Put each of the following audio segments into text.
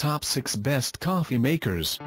Top 6 Best Coffee Makers.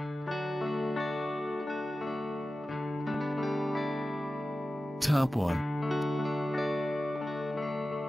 Top 1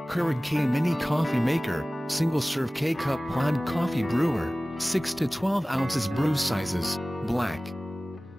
Keurig K Mini Coffee Maker, Single Serve K-Cup Pod Coffee Brewer, 6 to 12 ounces brew sizes, black.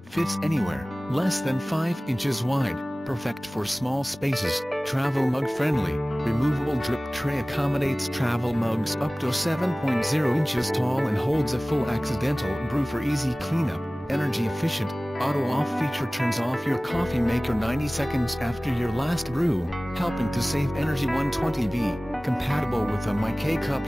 Fits anywhere, less than 5 inches wide, perfect for small spaces, travel mug friendly, removable drip tray accommodates travel mugs up to 7.0 inches tall and holds a full accidental brew for easy cleanup, energy efficient, auto off feature turns off your coffee maker 90 seconds after your last brew, helping to save energy 120V, compatible with a My K-Cup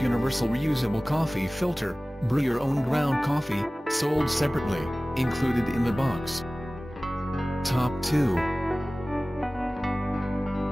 universal reusable coffee filter, brew your own ground coffee, sold separately, included in the box. Top 2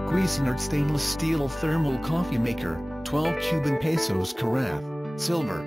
Cuisinart Stainless Steel Thermal Coffee Maker, 12 Cuban Pesos Carafe, Silver.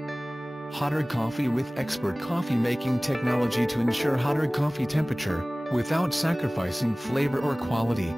Hotter coffee with expert coffee making technology to ensure hotter coffee temperature, without sacrificing flavor or quality.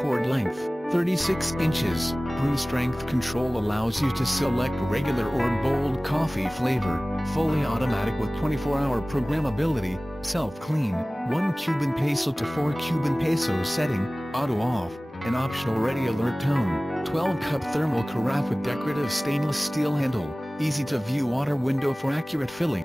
Cord length, 36 inches, brew strength control allows you to select regular or bold coffee flavor, fully automatic with 24-hour programmability, self-clean, 1 Cuban peso to 4 Cuban pesos setting, auto-off, an optional ready alert tone, 12-cup thermal carafe with decorative stainless steel handle, easy to view water window for accurate filling.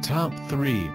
Top 3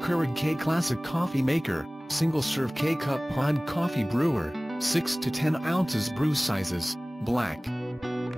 Keurig K Classic Coffee Maker, Single Serve K-Cup Pod Coffee Brewer, 6 to 10 ounces brew sizes, black.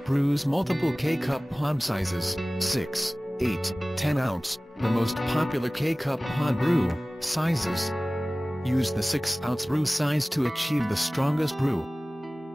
Brews multiple K-Cup pod sizes, 6, 8, 10 ounce, the most popular K-Cup pod brew, sizes. Use the 6 ounce brew size to achieve the strongest brew.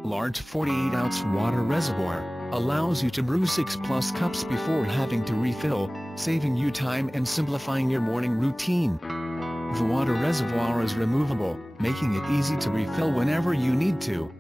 Large 48 ounce water reservoir, allows you to brew 6 plus cups before having to refill, saving you time and simplifying your morning routine. The water reservoir is removable, making it easy to refill whenever you need to.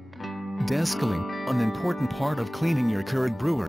Descaling, an important part of cleaning your Keurig brewer.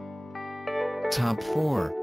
Top 4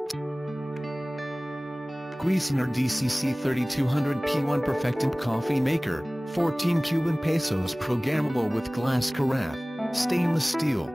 Cuisinart DCC 3200 P1 Perfectemp Coffee Maker, 14 Cuban pesos programmable with glass carafe, stainless steel.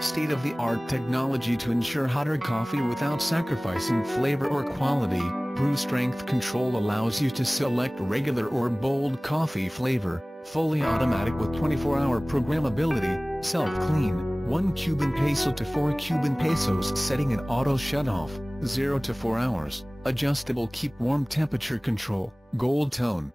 State-of-the-art technology to ensure hotter coffee without sacrificing flavor or quality, brew strength control allows you to select regular or bold coffee flavor, fully automatic with 24-hour programmability, self-clean, 1 Cuban peso to 4 Cuban pesos. Setting an auto shut-off, 0 to 4 hours, adjustable keep warm temperature control, gold tone,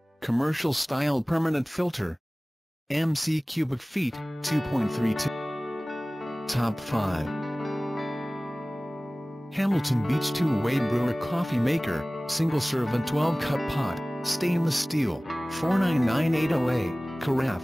commercial style permanent filter. MC cubic feet, 2.32 Top 5 Hamilton Beach 2-Way Brewer Coffee Maker, Single Serve and 12-Cup Pot, Stainless Steel, 499808, Carafe.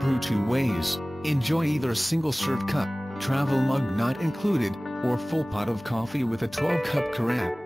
Brew two ways, enjoy either single-serve cup, travel mug not included, or full pot of coffee with a 12-cup carafe.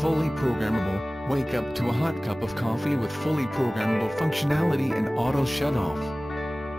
Fully programmable, wake up to a hot cup of coffee with fully programmable functionality and auto shut-off.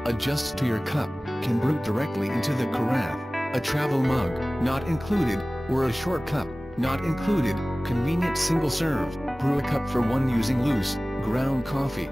Adjusts to your cup, can brew directly into the carafe, a travel mug, not included, or a short cup, not included, convenient single serve, brew a cup for one using loose, ground coffee.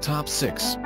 Top 6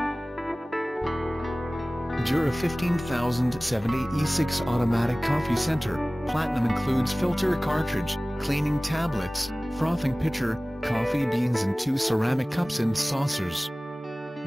Jura 15070 E6 Automatic Coffee Center, Platinum includes filter cartridge, cleaning tablets, frothing pitcher, coffee beans and two ceramic cups and saucers.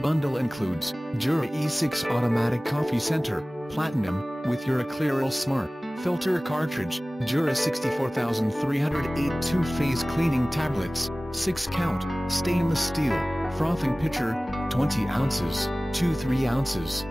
Bundle includes, Jura E6 Automatic Coffee Center, Platinum, with Jura Claris Smart, Filter Cartridge, Jura 64308 2-phase cleaning tablets, 6-count, stainless steel, frothing pitcher, 20 ounces, 2 3 ounces.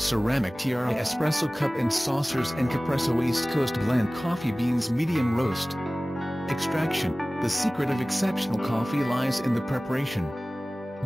Ceramic Tiara Espresso Cup and Saucers and Capresso East Coast Blend Coffee Beans Medium Roast. Extraction, the secret of exceptional coffee lies in the preparation.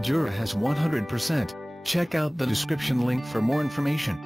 Jura has 100%, check out the description link for more information.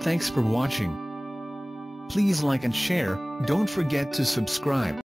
Thanks for watching. Please like and share, don't forget to subscribe.